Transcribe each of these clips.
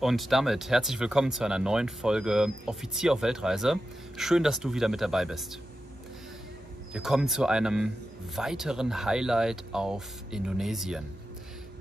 Und damit herzlich willkommen zu einer neuen Folge Offizier auf Weltreise. Schön, dass du wieder mit dabei bist. Wir kommen zu einem weiteren Highlight auf Indonesien.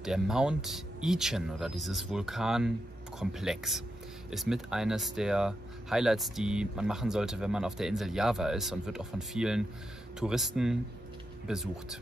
Der Mount Ichen oder dieses Vulkankomplex ist mit eines der Highlights, die man machen sollte, wenn man auf der Insel Java ist und wird auch von vielen Touristen besucht.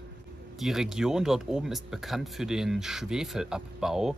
Die Region dort oben ist bekannt für den Schwefelabbau.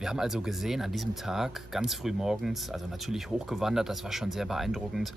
Wir haben also gesehen an diesem Tag, ganz früh morgens, also natürlich hochgewandert, das war schon sehr beeindruckend,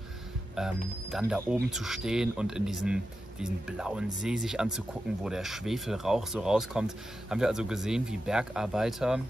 ähm, dann da oben zu stehen und in diesen, diesen blauen See sich anzugucken, wo der Schwefelrauch so rauskommt, haben wir also gesehen, wie Bergarbeiter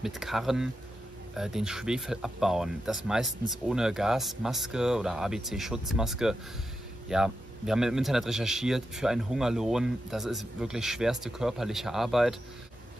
mit Karren äh, den Schwefel abbauen. Das meistens ohne Gasmaske oder ABC-Schutzmaske. Ja, wir haben im Internet recherchiert für einen Hungerlohn. Das ist wirklich schwerste körperliche Arbeit.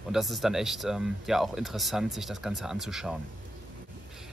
Und das ist dann echt ähm, ja auch interessant, sich das Ganze anzuschauen.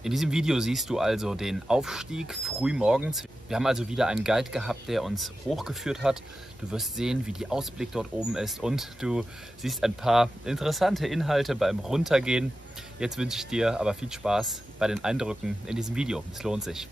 In diesem Video siehst du also den Aufstieg früh morgens. Wir haben also wieder einen Guide gehabt, der uns hochgeführt hat. Du wirst sehen, wie die Ausblick dort oben ist und du siehst ein paar interessante Inhalte beim Runtergehen. Jetzt wünsche ich dir aber viel Spaß bei den Eindrücken in diesem Video. Es lohnt sich.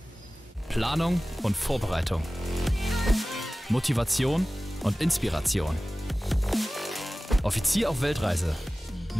Planung und Vorbereitung. Motivation und Inspiration. Offizier auf Weltreise.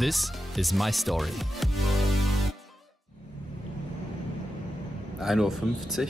This is my story. 1.50 Uhr.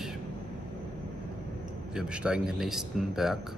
Wir besteigen den nächsten Berg,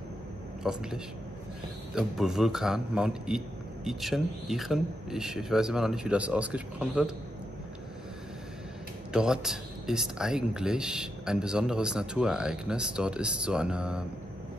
hoffentlich. Der Vulkan, Mount Ichen. Ichen. Ich, ich weiß immer noch nicht, wie das ausgesprochen wird. Dort ist eigentlich ein besonderes Naturereignis. Dort ist so eine,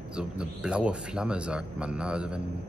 so eine blaue Flamme, sagt man. Ne? Also wenn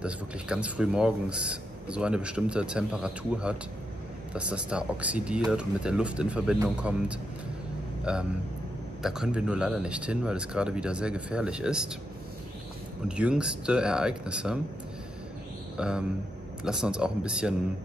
das wirklich ganz früh morgens so eine bestimmte Temperatur hat, dass das da oxidiert und mit der Luft in Verbindung kommt, ähm, da können wir nur leider nicht hin, weil es gerade wieder sehr gefährlich ist. Und jüngste Ereignisse ähm, lassen uns auch ein bisschen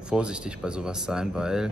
vorsichtig bei sowas sein, weil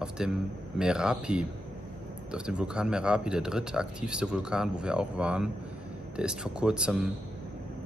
auf dem Merapi, auf dem Vulkan Merapi, der dritte aktivste Vulkan, wo wir auch waren, der ist vor kurzem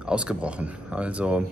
ausgebrochen. Also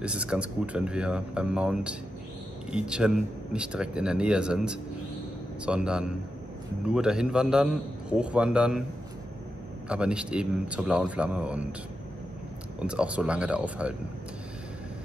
ist es ganz gut, wenn wir beim Mount Ichen nicht direkt in der Nähe sind, sondern nur dahin wandern, hochwandern, aber nicht eben zur blauen Flamme und uns auch so lange da aufhalten.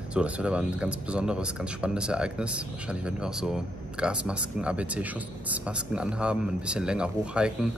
So, das wird aber ein ganz besonderes, ganz spannendes Ereignis. Wahrscheinlich werden wir auch so Gasmasken, ABC-Schutzmasken anhaben, ein bisschen länger hochhiken.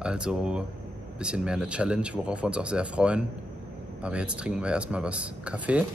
Also ein bisschen mehr eine Challenge, worauf wir uns auch sehr freuen. Aber jetzt trinken wir erstmal was Kaffee.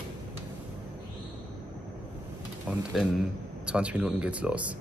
Und in 20 Minuten geht's los.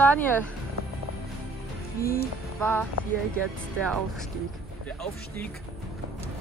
Daniel, wie war hier jetzt der Aufstieg? Der Aufstieg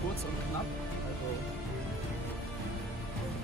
kurz und knapp, also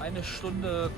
eine Stunde,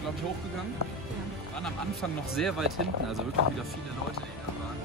glaube ich, hochgegangen. Wir waren am Anfang noch sehr weit hinten, also wirklich wieder viele Leute, die da waren.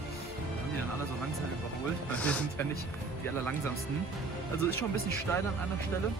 Wir haben die dann alle so langsam überholt, weil wir sind ja nicht die allerlangsamsten. Also ist schon ein bisschen steil an einer Stelle,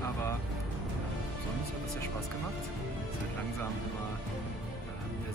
aber sonst hat es ja Spaß gemacht. Es wird langsam immer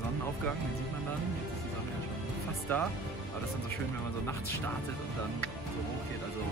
Sonnenaufgang, den sieht man dann. Jetzt ist die Sonne ja schon fast da. Aber das ist dann so schön, wenn man so nachts startet und dann so hoch geht. Also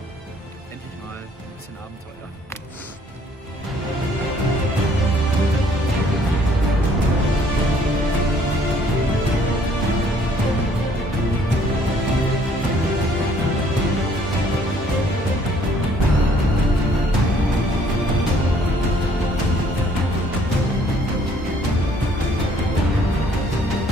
endlich mal ein bisschen Abenteuer.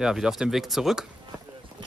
Ja, wieder auf dem Weg zurück.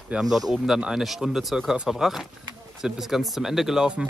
Wir haben dort oben dann eine Stunde circa verbracht, sind bis ganz zum Ende gelaufen,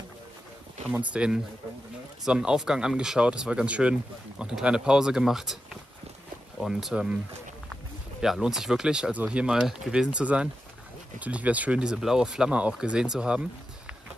haben uns den Sonnenaufgang angeschaut, das war ganz schön, noch eine kleine Pause gemacht und ähm, ja, lohnt sich wirklich, also hier mal gewesen zu sein. Natürlich wäre es schön, diese blaue Flamme auch gesehen zu haben,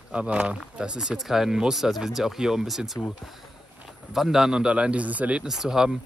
aber das ist jetzt kein Muss, also wir sind ja auch hier, um ein bisschen zu wandern und allein dieses Erlebnis zu haben.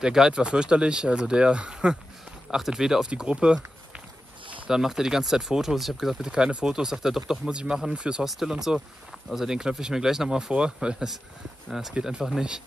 Der Guide war fürchterlich, also der achtet weder auf die Gruppe, dann macht er die ganze Zeit Fotos. Ich habe gesagt, bitte keine Fotos. Sagt er, doch, doch, muss ich machen fürs Hostel und so. Also den knöpfe ich mir gleich nochmal vor, weil das, ja, das geht einfach nicht.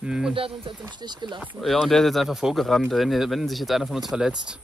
Hm. Und er hat uns jetzt im Stich gelassen. Ja, und der ist jetzt einfach vorgerannt. Wenn, wenn sich jetzt einer von uns verletzt,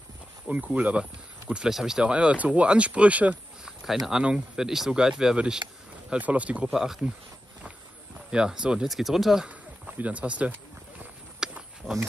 uncool. Aber gut, vielleicht habe ich da auch einfach zu hohe Ansprüche. Keine Ahnung. Wenn ich so Guide wäre, würde ich halt voll auf die Gruppe achten. Ja, so, und jetzt geht's runter. Wieder ins Hostel. Und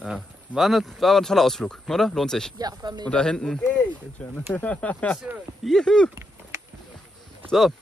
äh, war, eine, war ein toller Ausflug, oder? Lohnt sich. Ja, war mega. Und da hinten. Juhu. So.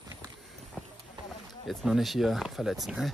Jetzt nur nicht hier verletzen. Ne?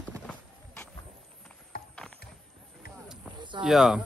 Ja,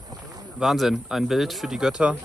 Wahnsinn. Ein Bild für die Götter.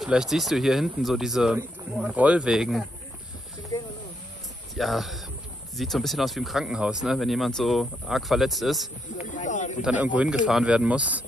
Vielleicht siehst du hier hinten so diese Rollwegen. Ja, sieht so ein bisschen aus wie im Krankenhaus, ne? wenn jemand so arg verletzt ist und dann irgendwo hingefahren werden muss.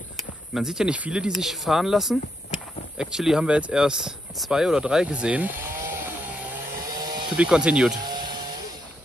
Man sieht ja nicht viele, die sich fahren lassen. Actually haben wir jetzt erst zwei oder drei gesehen. To be continued.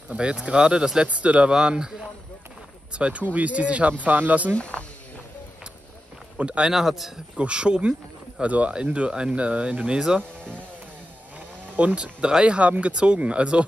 Aber jetzt gerade das letzte, da waren zwei Touris, die sich haben fahren lassen. Und einer hat geschoben, also ein, ein äh, Indoneser. Und drei haben gezogen. Also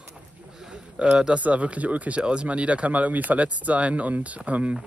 äh, das sah wirklich ulkig aus. Ich meine, jeder kann mal irgendwie verletzt sein und ähm,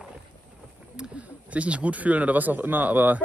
sich nicht gut fühlen oder was auch immer. Aber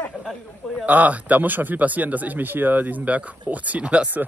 ah, da muss schon viel passieren, dass ich mich hier diesen Berg hochziehen lasse.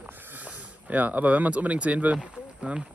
Ja, aber wenn man es unbedingt sehen will ne,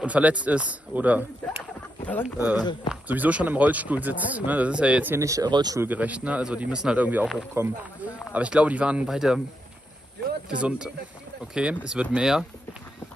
und verletzt ist oder äh, sowieso schon im Rollstuhl sitzt, ne, das ist ja jetzt hier nicht rollstuhlgerecht, ne, also die müssen halt irgendwie auch hochkommen. Aber ich glaube, die waren beide gesund. Okay, es wird mehr.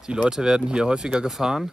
Die Leute werden hier häufiger gefahren.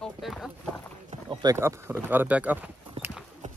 Auch bergab. Auch bergab oder gerade bergab.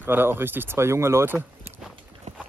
Gerade auch richtig zwei junge Leute.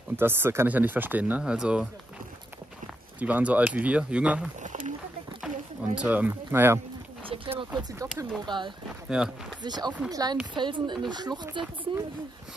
Und das kann ich ja nicht verstehen. Ne? Also die waren so alt wie wir, jünger. Und ähm, naja. Ich erkläre mal kurz die Doppelmoral. Ja. Sich auf einen kleinen Felsen in eine Schlucht setzen,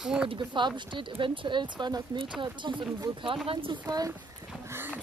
wo die Gefahr besteht, eventuell 200 Meter tief in den Vulkan reinzufallen.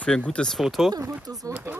Für ein gutes Foto. Ein gutes Foto.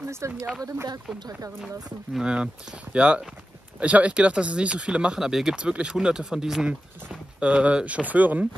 Und sich dann hier aber den Berg runterkarren lassen. Naja. Ja, ich habe echt gedacht, dass es nicht so viele machen, aber hier gibt es wirklich hunderte von diesen äh, Chauffeuren.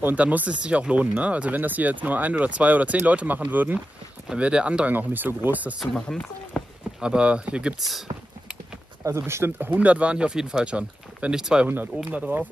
Und dann muss es sich auch lohnen. Ne? Also wenn das hier jetzt nur ein oder zwei oder zehn Leute machen würden, dann wäre der Andrang auch nicht so groß, das zu machen. Aber hier gibt es, also bestimmt 100 waren hier auf jeden Fall schon. Wenn nicht 200. Oben da drauf.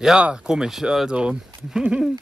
Ja, komisch. Also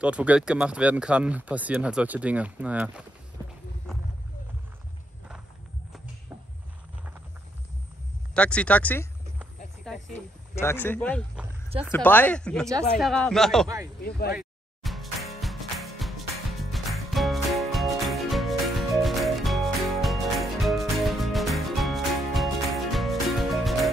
dort, wo Geld gemacht werden kann, passieren halt solche Dinge. Naja. Taxi, taxi? Taxi. Taxi? taxi. Dubai. Just Dubai? Just Ferrari. No. Dubai.